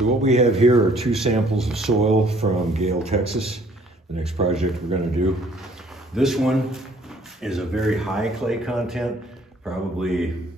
So what we have here are two samples of soil from Gale, Texas, the next project we're gonna do. This one is a very high clay content, probably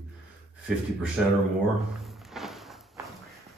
50% or more.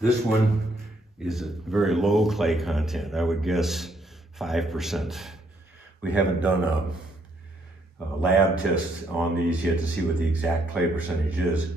This one is a very low clay content, I would guess 5%. We haven't done a, a lab test on these yet to see what the exact clay percentage is.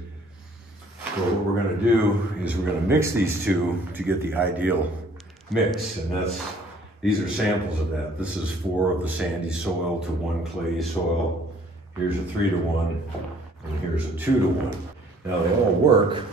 So what we're gonna do is we're gonna mix these two to get the ideal mix. And that's, these are samples of that. This is four of the sandy soil to one clay soil. Here's a three to one, and here's a two to one. Now they all work,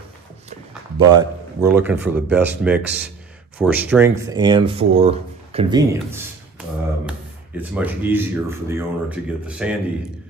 but we're looking for the best mix for strength and for convenience. Um, it's much easier for the owner to get the sandy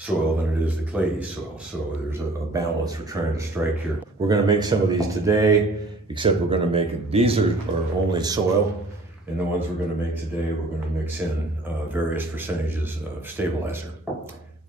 soil than it is the clayey soil. So there's a, a, balance we're trying to strike here. We're gonna make some of these today, except we're gonna make, these are, are only soil, and the ones we're gonna make today, we're gonna mix in uh, various percentages of stabilizer,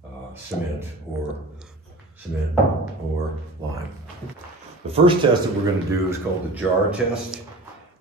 uh, cement or cement or lime. The first test that we're gonna do is called the jar test,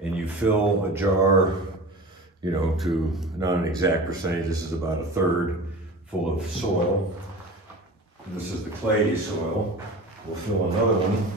and you fill a jar, you know, to not an exact percentage, this is about a third, full of soil. And this is the clay soil. We'll fill another one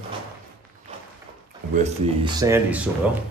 with the sandy soil.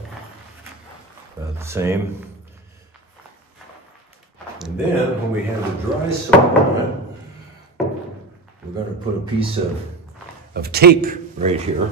About the same. And then when we have the dry soil on it, we're going to put a piece of, of tape right here.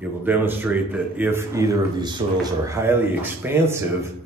It will demonstrate that if either of these soils are highly expansive,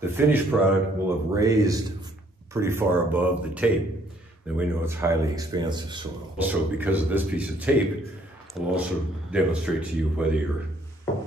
the finished product will have raised pretty far above the tape, then we know it's highly expansive soil. Also, because of this piece of tape, will also demonstrate to you whether your,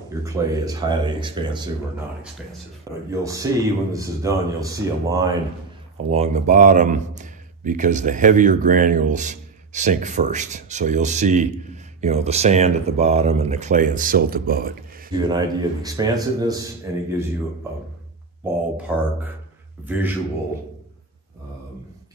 your clay is highly expansive or non-expansive. Uh, you'll see when this is done, you'll see a line along the bottom because the heavier granules sink first. So you'll see, you know, the sand at the bottom and the clay and silt above it. Give you an idea of expansiveness and it gives you a ballpark visual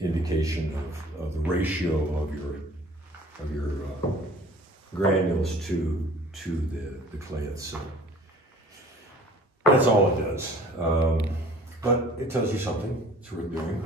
indication of, of the ratio of your of your uh, granules to to the, the clay itself. That's all it does. Um, but it tells you something. It's worth doing.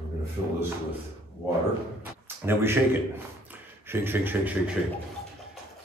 We're going to fill this with water. And then we shake it. Shake, shake, shake, shake, shake.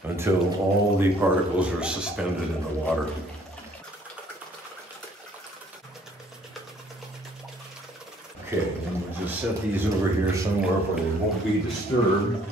Until all the particles are suspended in the water. Okay, and we'll just set these over here somewhere where they won't be disturbed.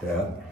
that.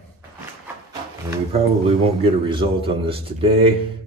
And we probably won't get a result on this today.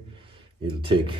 It'll take,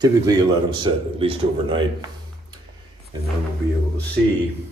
typically you let them set at least overnight. And then we'll be able to see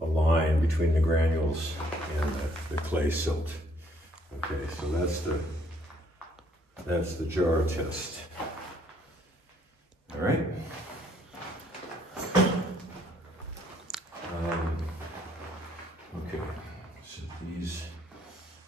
a line between the granules and the, the clay silt. Okay, so that's the, that's the jar test. All right. Um, okay, so these,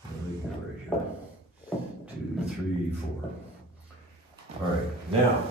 right here. Two, three, four. All right, now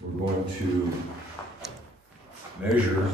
we're going to measure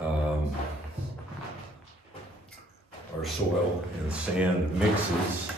um, our soil and sand mixes.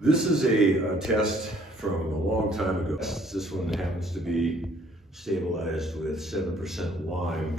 This is a, a test from a long time ago. This one happens to be stabilized with 7% lime.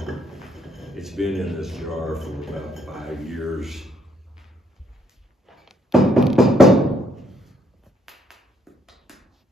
It's been in this jar for about five years.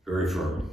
Very firm.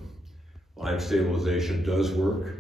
Lime stabilization does work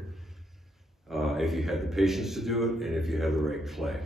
uh, if you have the patience to do it and if you have the right clay.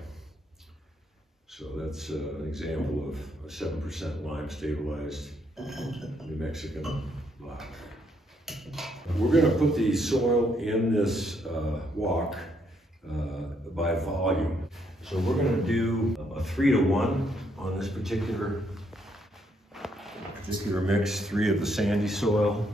So that's uh, an example of a 7% lime stabilized New Mexican block. We're going to put the soil in this uh, wok uh, by volume. So we're going to do a three to one on this particular particular mix. Three of the sandy soil.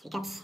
Three cups.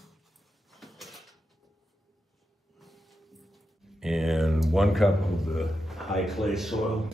And one cup of the high clay soil.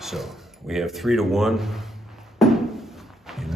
So we have three to one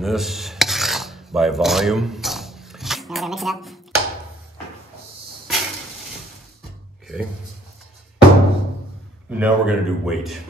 this by volume. Now we're gonna mix it up. Okay. Now we're gonna do weight.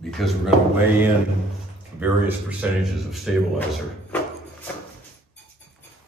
because we're gonna weigh in various percentages of stabilizer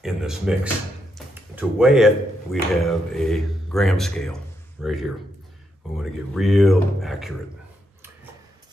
in this mix. To weigh it, we have a gram scale right here. We wanna get real accurate.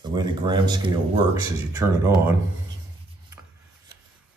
The way the gram scale works is you turn it on,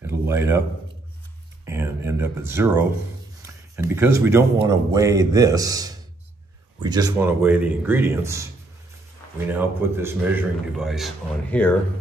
it'll light up and end up at zero. And because we don't wanna weigh this, we just wanna weigh the ingredients, we now put this measuring device on here.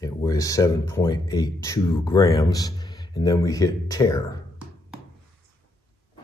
It weighs 7.82 grams, and then we hit tare,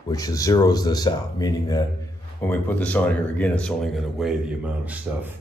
which zeroes this out, meaning that when we put this on here again, it's only gonna weigh the amount of stuff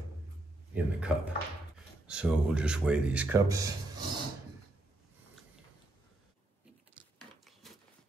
in the cup. So we'll just weigh these cups.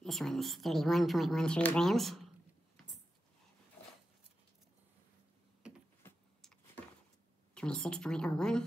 This one's 31.13 grams. Twenty-six point oh one.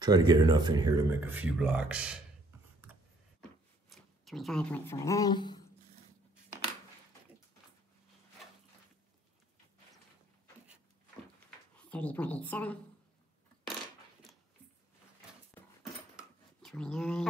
Try to get enough in here to make a few blocks. Twenty-five point four nine.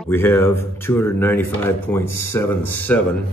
We have 295.77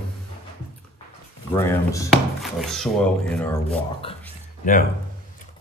grams of soil in our wok. Now,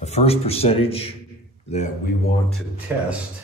the first percentage that we want to test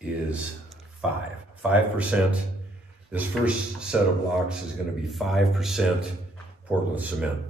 is five. 5%. This first set of blocks is going to be 5% Portland cement.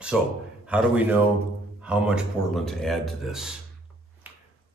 So, how do we know how much Portland to add to this?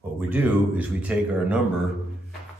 What we do is we take our number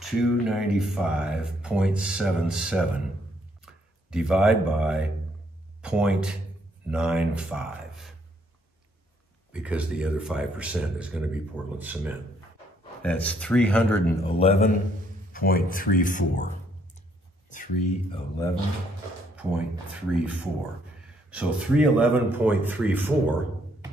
295.77 divide by 0.95 because the other 5% is going to be Portland cement. That's 311.34. 311.34. So 311.34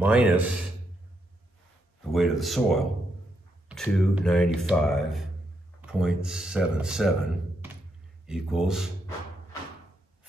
minus the weight of the soil, 295.77 equals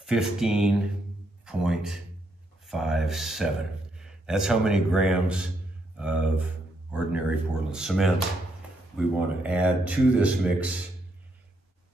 15.57. That's how many grams of ordinary Portland cement we want to add to this mix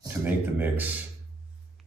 to make the mix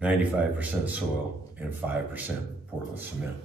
95% soil and 5% Portland cement.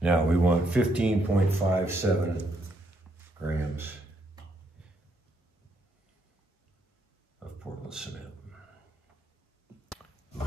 Now we want 15.57 grams of Portland cement.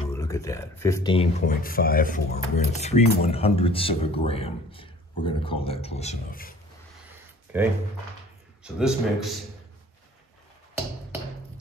Ooh, look at that, 15.54. We're in three one hundredths of a gram. We're gonna call that close enough. Okay, so this mix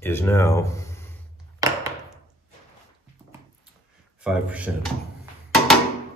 is now 5%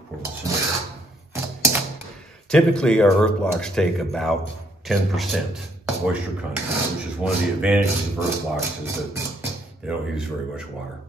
Portland cement. Typically, our earth blocks take about 10% moisture content, which is one of the advantages of earth blocks is that they don't use very much water.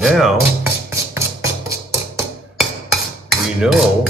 now, we know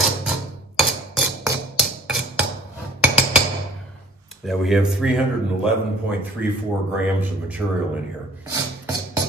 that we have 311.34 grams of material in here.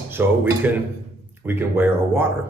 So we can, we can weigh our water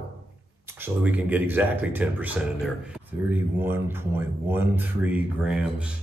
so that we can get exactly 10% in there. 31.13 grams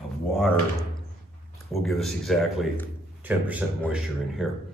of water will give us exactly 10% moisture in here.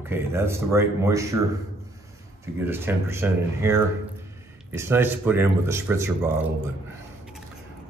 Okay, that's the right moisture to get us 10% in here. It's nice to put in with a spritzer bottle, but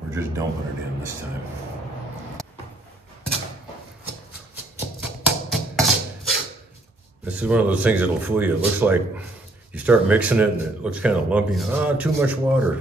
we're just dumping it in this time. This is one of those things that'll fool you. It looks like you start mixing it and it looks kind of lumpy. Ah, too much water,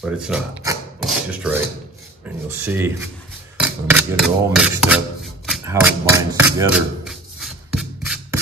but it's not. It's just right. And you'll see when we get it all mixed up, how it binds together,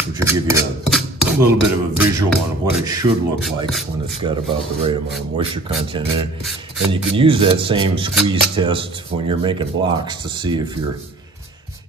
which will give you a, a little bit of a visual on what it should look like when it's got about the right amount of moisture content in it. And you can use that same squeeze test when you're making blocks to see if you're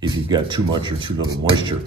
if you've got too much or too little moisture.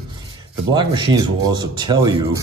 The block machines will also tell you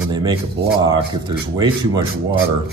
when they make a block, if there's way too much water,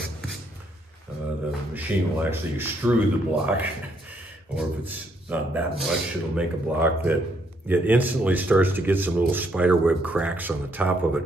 uh, the machine will actually extrude the block. or if it's not that much, it'll make a block that it instantly starts to get some little spider web cracks on the top of it.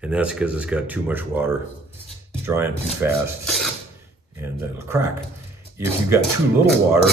And that's because it's got too much water. It's drying too fast and it'll crack. If you've got too little water,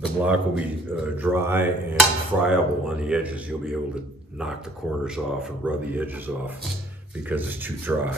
the block will be uh, dry and friable on the edges. You'll be able to knock the corners off and rub the edges off because it's too dry.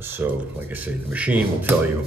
So, like I say, the machine will tell you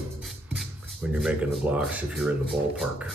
when you're making the blocks if you're in the ballpark.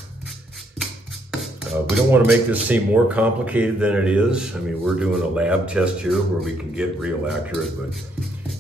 Uh, we don't want to make this seem more complicated than it is. I mean, we're doing a lab test here where we can get real accurate, but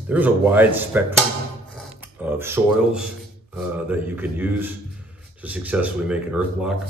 there's a wide spectrum of soils uh, that you can use to successfully make an earth block.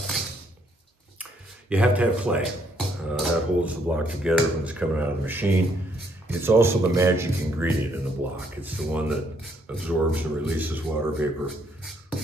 You have to have clay. Uh, that holds the block together when it's coming out of the machine. It's also the magic ingredient in the block. It's the one that absorbs and releases water vapor,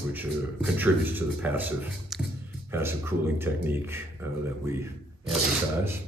which uh, contributes to the passive passive cooling technique uh, that we advertise.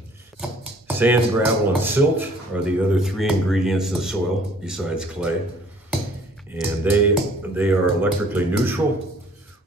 Sand, gravel, and silt are the other three ingredients in soil besides clay. And they, they are electrically neutral,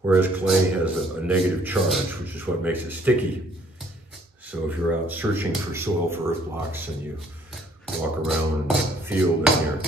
whereas clay has a, a negative charge, which is what makes it sticky. So if you're out searching for soil for earth blocks and you walk around in the field and your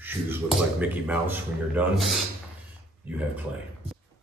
shoes look like Mickey Mouse when you're done, you have clay.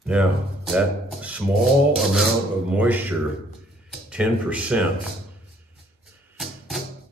Now, that small amount of moisture, 10%,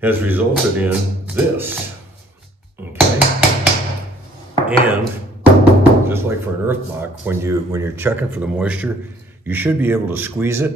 has resulted in this, okay? And like for an earth block, when, you, when you're checking for the moisture, you should be able to squeeze it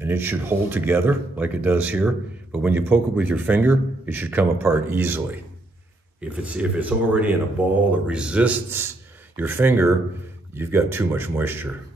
and it should hold together like it does here. But when you poke it with your finger, it should come apart easily. If it's, if it's already in a ball that resists your finger, you've got too much moisture.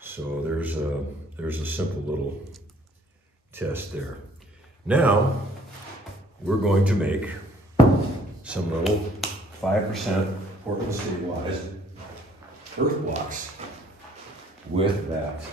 So there's a, there's a simple little test there. Now, we're going to make some little 5% Portland stabilized earth blocks with that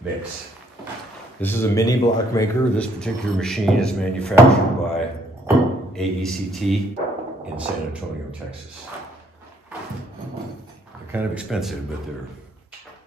mix. This is a mini block maker. This particular machine is manufactured by AECT in San Antonio, Texas. They're kind of expensive, but they're,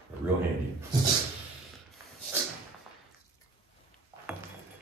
they're real handy.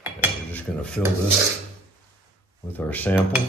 And we're just gonna fill this with our sample.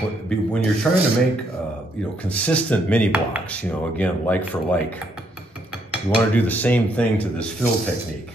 When you're trying to make, uh, you know, consistent mini blocks, you know, again, like for like, you want to do the same thing to this fill technique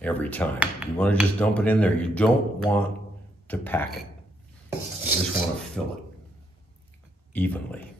every time. You want to just dump it in there. You don't want to pack it. You just want to fill it evenly.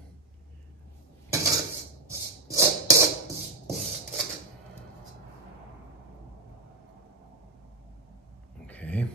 Okay.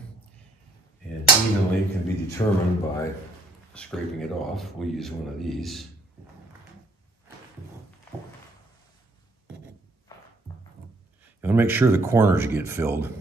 And evenly can be determined by scraping it off. we'll use one of these. You want to make sure the corners get filled.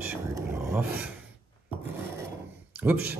Scrape it off. Oops.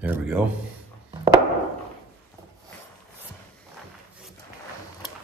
There we go.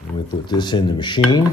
And we put this in the machine,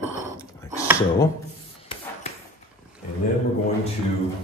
like so. And then we're going to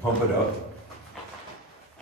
pump it up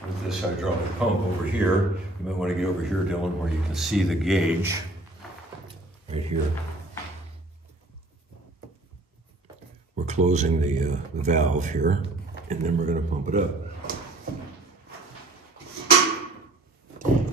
with this hydraulic pump over here. You might want to get over here, Dylan, where you can see the gauge right here. We're closing the, uh, the valve here, and then we're going to pump it up.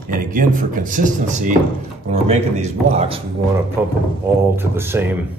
And again, for consistency, when we're making these blocks, we want to pump them all to the same,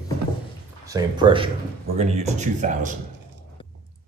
same pressure. We're going to use 2,000,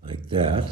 like that.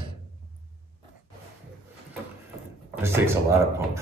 This takes a lot of pump.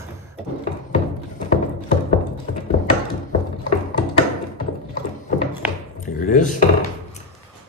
Here it is,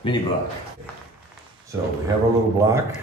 mini block. So we have our little block.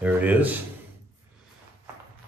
There it is.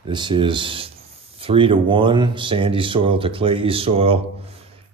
This is three to one sandy soil to clayey soil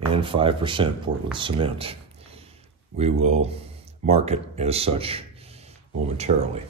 and 5% Portland cement. We will mark it as such momentarily.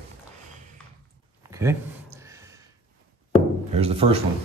Okay. Here's the first one.